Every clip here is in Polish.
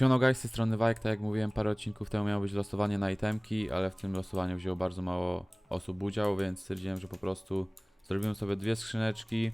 Siemano guys, z tej strony Wajek, tak jak mówiłem parę odcinków temu miało być losowanie na itemki, ale w tym losowaniu wzięło bardzo mało osób udział, więc stwierdziłem, że po prostu zrobimy sobie dwie skrzyneczki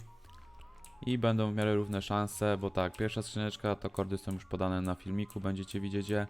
i będą w miarę równe szanse, bo tak, pierwsza skrzyneczka to kordy są już podane na filmiku, będziecie widzieć je,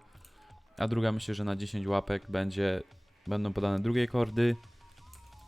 a druga myślę, że na 10 łapek będzie, będą podane drugie kordy,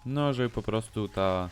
no żeby po prostu ta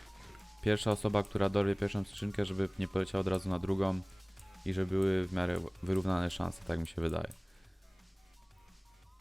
pierwsza osoba, która dorwie pierwszą skrzynkę, żeby nie poleciała od razu na drugą, i że były w miarę wyrównane szanse, tak mi się wydaje.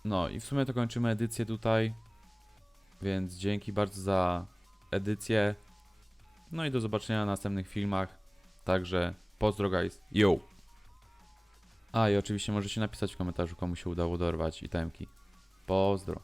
No i w sumie to kończymy edycję tutaj, więc dzięki bardzo za edycję. No i do zobaczenia na następnych filmach. Także pozdro guys, yo! A i oczywiście możecie napisać w komentarzu komu się udało dorwać itemki. Pozdro!